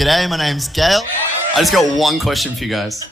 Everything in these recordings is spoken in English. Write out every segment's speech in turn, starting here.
G'day, my name's Gale. I just got one question for you guys.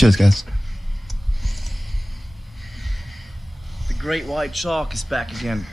Cheers, guys. The great white shark is back again.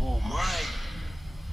Oh my.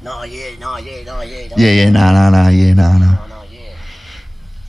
No, yeah, no, yeah, no, yeah. No, Yeah, yeah, nah, nah, nah, yeah, nah, nah. no, no, yeah.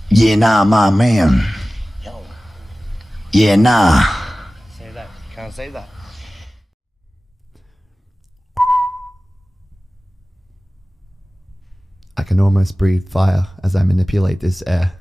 Yeah, nah, my man. Yo, Yeah, nah. Say that. Can't say that. I can almost breathe fire as I manipulate this air,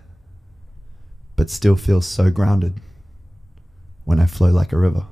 but still feel so grounded when I flow like a river.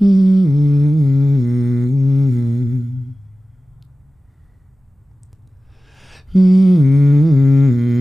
Mm. Mm.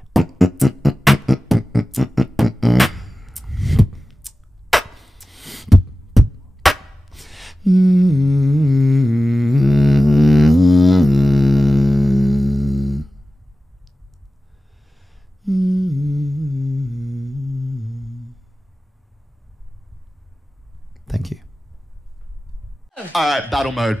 All right, battle mode.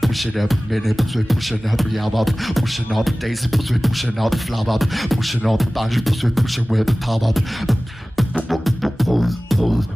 Pushing up, minute, pushing, pushing up, yeah, up, pushing up, daisy, pushing, pushing up, flop up, pushing up, bunch, pushing, pushing with the top up.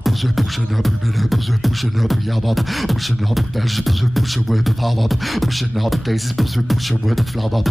Pushing, pushing up, minute, pushing, pushing up, yeah, up, pushing up, daisy, pushing, pushing with the top up, pushing up, daisy, pushing, pushing with the flop up.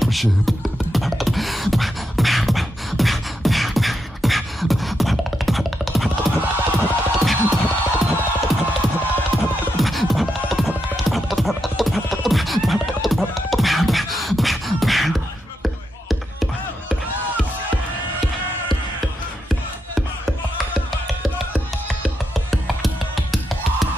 Pushing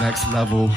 next level.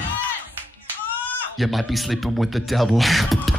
You might be sleeping with the devil.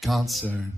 concern,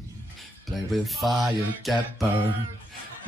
play with fire, get burned.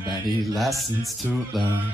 Many lessons to learn.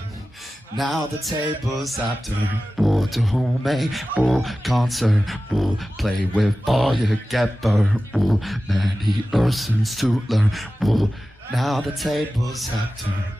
Now the tables have turned. War to whom eh? may war concern. Will play with you get burned. Will many lessons to learn. Will now the tables have turned.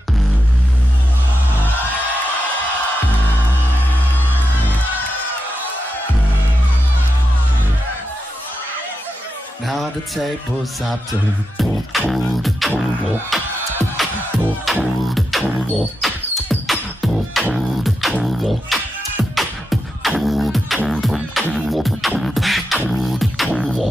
Now the tables have turned.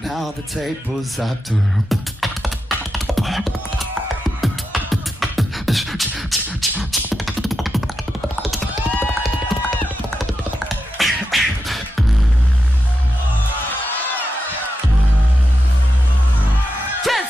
Now the tables have turned.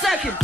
Seconds.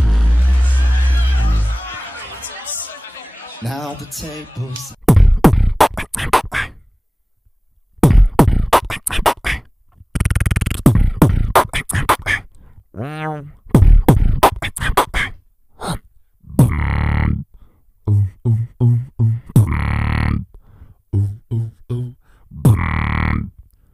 Now the tables.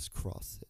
just cross it.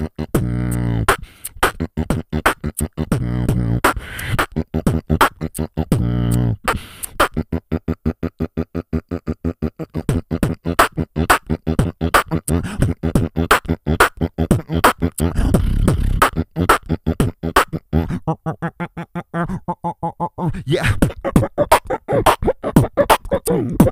Mm-mm-mm.